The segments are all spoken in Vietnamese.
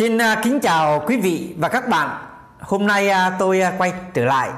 Xin à, kính chào quý vị và các bạn. Hôm nay à, tôi à, quay trở lại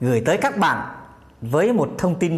gửi tới các bạn với một thông tin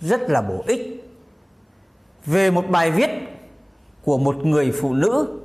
rất là bổ ích về một bài viết của một người phụ nữ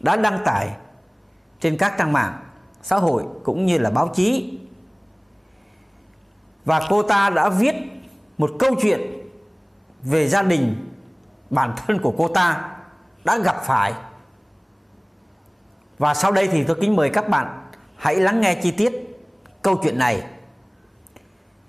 đã đăng tải trên các trang mạng xã hội cũng như là báo chí. Và cô ta đã viết một câu chuyện về gia đình bản thân của cô ta đã gặp phải và sau đây thì tôi kính mời các bạn hãy lắng nghe chi tiết câu chuyện này.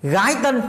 Gái Tân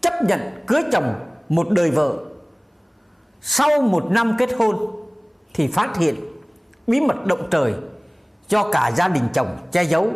chấp nhận cưới chồng một đời vợ. Sau một năm kết hôn thì phát hiện bí mật động trời cho cả gia đình chồng che giấu,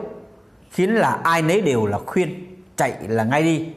khiến là ai nấy đều là khuyên chạy là ngay đi.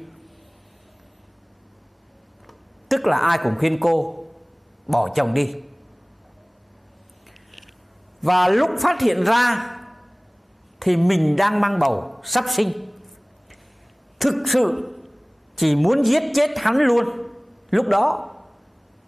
Tức là ai cũng khuyên cô bỏ chồng đi và lúc phát hiện ra thì mình đang mang bầu sắp sinh. Thực sự chỉ muốn giết chết hắn luôn. Lúc đó,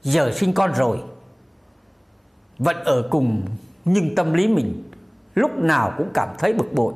giờ sinh con rồi. Vẫn ở cùng nhưng tâm lý mình lúc nào cũng cảm thấy bực bội.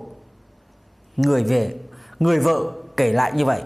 Người về, người vợ kể lại như vậy.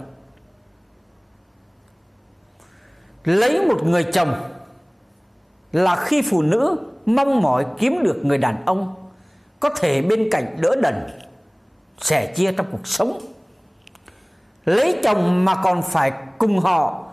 Lấy một người chồng là khi phụ nữ mong mỏi kiếm được người đàn ông có thể bên cạnh đỡ đần sẻ chia trong cuộc sống. Lấy chồng mà còn phải cùng họ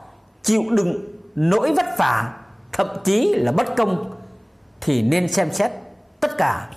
chịu đựng nỗi vất vả thậm chí là bất công thì nên xem xét tất cả.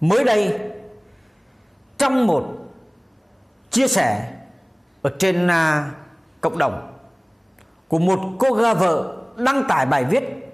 Mới đây trong một chia sẻ ở trên uh, cộng đồng của một cô gà vợ đăng tải bài viết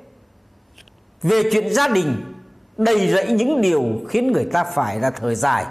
về chuyện gia đình, đầy rẫy những điều khiến người ta phải là thời dài.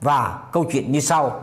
Và câu chuyện như sau.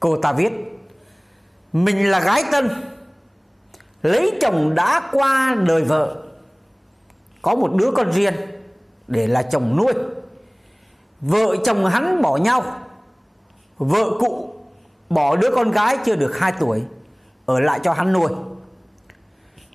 Cô ta viết, mình là gái tân, lấy chồng đã qua đời vợ. Có một đứa con riêng, để là chồng nuôi. Vợ chồng hắn bỏ nhau. Vợ cụ bỏ đứa con gái chưa được 2 tuổi, ở lại cho hắn nuôi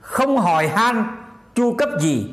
không hỏi han, chu cấp gì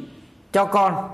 cho con.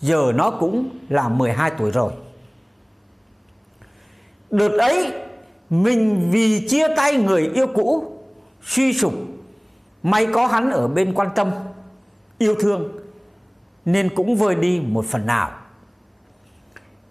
Giờ nó cũng là 12 tuổi rồi. Đợt ấy, mình vì chia tay người yêu cũ, suy sụp. May có hắn ở bên quan tâm, yêu thương, nên cũng vơi đi một phần nào.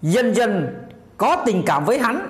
Dần dần có tình cảm với hắn,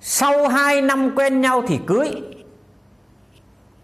sau hai năm quen nhau thì cưới.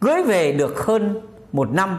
Cưới về được hơn một năm,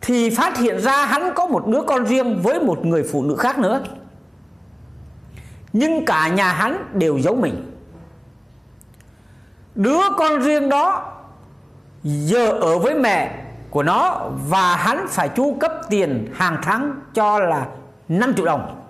thì phát hiện ra hắn có một đứa con riêng với một người phụ nữ khác nữa. Nhưng cả nhà hắn đều giấu mình. Đứa con riêng đó giờ ở với mẹ của nó và hắn phải chu cấp tiền hàng tháng cho là 5 triệu đồng.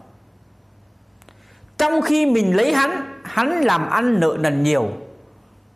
Trong khi mình lấy hắn hắn làm ăn nợ nần nhiều,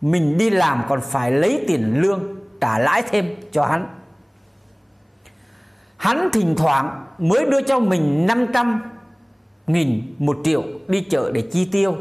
mình đi làm còn phải lấy tiền lương trả lãi thêm cho hắn. Hắn thỉnh thoảng mới đưa cho mình 500 nghìn một triệu đi chợ để chi tiêu.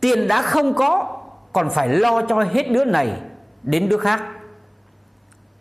Tiền đã không có, Còn phải lo cho hết đứa này đến đứa khác.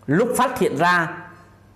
Lúc phát hiện ra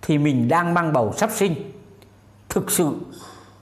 Thì mình đang mang bầu sắp sinh. Thực sự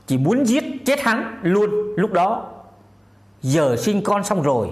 chỉ muốn giết chết hắn luôn lúc đó. Giờ sinh con xong rồi,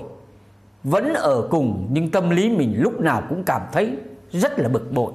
Vẫn ở cùng, nhưng tâm lý mình lúc nào cũng cảm thấy rất là bực bội.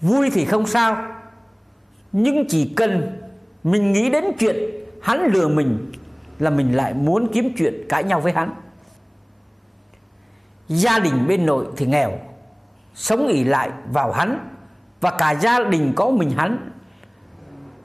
Vui thì không sao, Nhưng chỉ cần Mình nghĩ đến chuyện Hắn lừa mình Là mình lại muốn kiếm chuyện cãi nhau với hắn. Gia đình bên nội thì nghèo, Sống ỉ lại vào hắn Và cả gia đình có mình hắn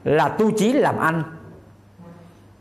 Là tu trí làm ăn.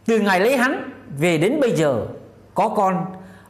Từ ngày lấy hắn Về đến bây giờ Có con,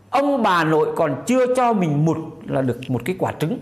Ông bà nội còn chưa cho mình một Là được một cái quả trứng.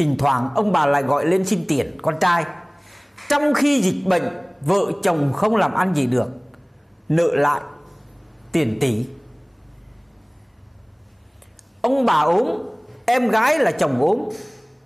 Thỉnh thoảng ông bà lại gọi lên xin tiền, con trai. Trong khi dịch bệnh, Vợ chồng không làm ăn gì được, Nợ lại Tiền tỷ. Ông bà ốm, Em gái là chồng ốm,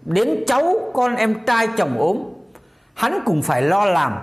Đến cháu con em trai chồng ốm, Hắn cũng phải lo làm.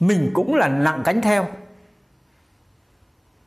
Mình cũng là nặng cánh theo.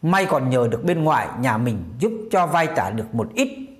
May còn nhờ được bên ngoài nhà mình giúp cho vay trả được một ít.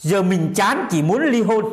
Giờ mình chán chỉ muốn ly hôn.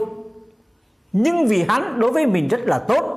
Nhưng vì hắn đối với mình rất là tốt,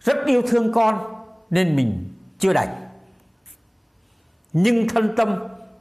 Rất yêu thương con, Nên mình chưa đành. Nhưng thân tâm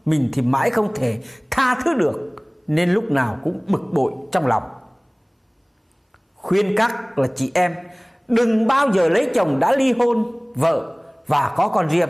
Mình thì mãi không thể tha thứ được, Nên lúc nào cũng bực bội trong lòng. Khuyên các là chị em, Đừng bao giờ lấy chồng đã ly hôn, Vợ và có con riêng.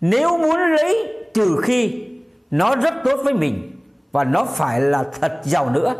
Nếu muốn lấy trừ khi Nó rất tốt với mình và nó phải là thật giàu nữa.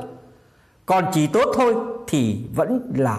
Còn chỉ tốt thôi thì vẫn là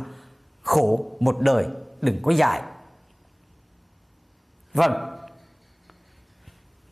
khổ một đời, đừng có dài vâng.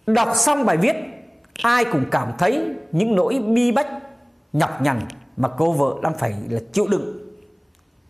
Đọc xong bài viết, ai cũng cảm thấy những nỗi bi bách, nhọc nhằn mà cô vợ đang phải là chịu đựng.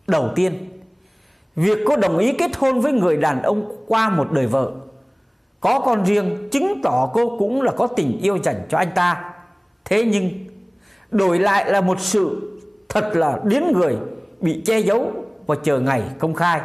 Đầu tiên, việc cô đồng ý kết hôn với người đàn ông qua một đời vợ, có con riêng chứng tỏ cô cũng là có tình yêu dành cho anh ta. Thế nhưng đổi lại là một sự thật là điến người bị che giấu và chờ ngày công khai.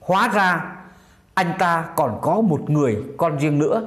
Hóa ra anh ta còn có một người con riêng nữa.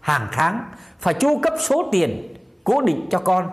Hàng tháng phải chu cấp số tiền cố định cho con.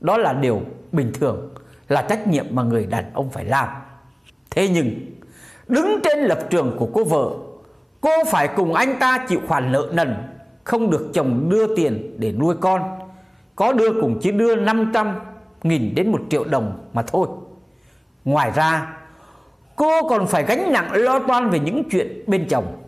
Đó là điều bình thường, là trách nhiệm mà người đàn ông phải làm. Thế nhưng đứng trên lập trường của cô vợ, cô phải cùng anh ta chịu khoản nợ nần không được chồng đưa tiền để nuôi con. Có đưa cũng chỉ đưa 500 nghìn đến 1 triệu đồng mà thôi. Ngoài ra, cô còn phải gánh nặng lo toan về những chuyện bên chồng.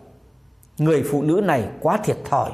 Người phụ nữ này quá thiệt thòi,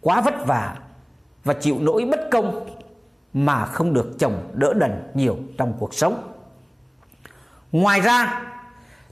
quá vất vả và chịu nỗi bất công mà không được chồng đỡ đần nhiều trong cuộc sống. Ngoài ra,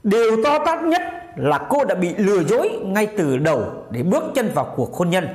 điều to tát nhất là cô đã bị lừa dối ngay từ đầu để bước chân vào cuộc hôn nhân.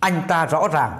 Anh ta rõ ràng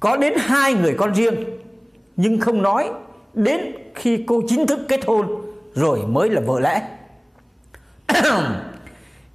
có đến hai người con riêng nhưng không nói đến khi cô chính thức kết hôn rồi mới là vợ lẽ.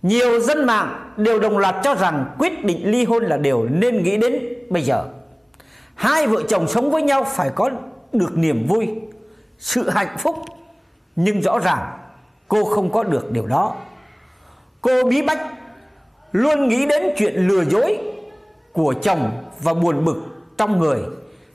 Nhiều dân mạng đều đồng loạt cho rằng quyết định ly hôn là điều nên nghĩ đến bây giờ. Hai vợ chồng sống với nhau phải có được niềm vui, sự hạnh phúc nhưng rõ ràng Cô không có được điều đó. Cô bí bách Luôn nghĩ đến chuyện lừa dối Của chồng và buồn bực trong người.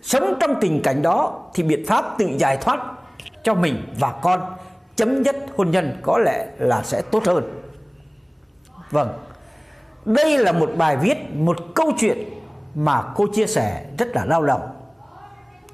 Sống trong tình cảnh đó Thì biện pháp tự giải thoát Cho mình và con, Chấm dứt hôn nhân có lẽ là sẽ tốt hơn. Vâng Đây là một bài viết, Một câu chuyện Mà cô chia sẻ rất là đau lòng.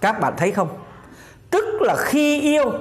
Các bạn thấy không? Tức là khi yêu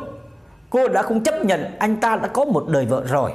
Cô đã không chấp nhận anh ta đã có một đời vợ rồi.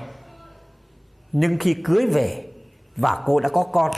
Nhưng khi cưới về Và cô đã có con,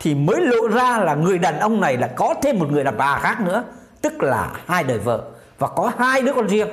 Thì mới lộ ra là người đàn ông này là có thêm một người đàn bà khác nữa, Tức là hai đời vợ Và có hai đứa con riêng.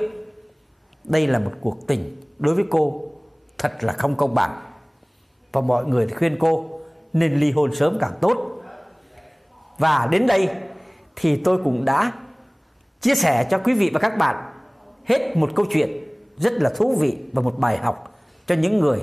Đây là một cuộc tình đối với cô Thật là không công bằng. Và mọi người khuyên cô Nên ly hôn sớm càng tốt. Và đến đây Thì tôi cũng đã chia sẻ cho quý vị và các bạn hết một câu chuyện rất là thú vị và một bài học cho những người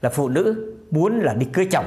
là phụ nữ muốn là đi cưới chồng.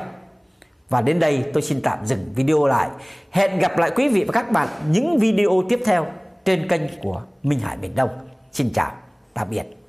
Và đến đây tôi xin tạm dừng video lại. Hẹn gặp lại quý vị và các bạn những video tiếp theo trên kênh của Minh Hải Miền Đông. Xin chào, tạm biệt.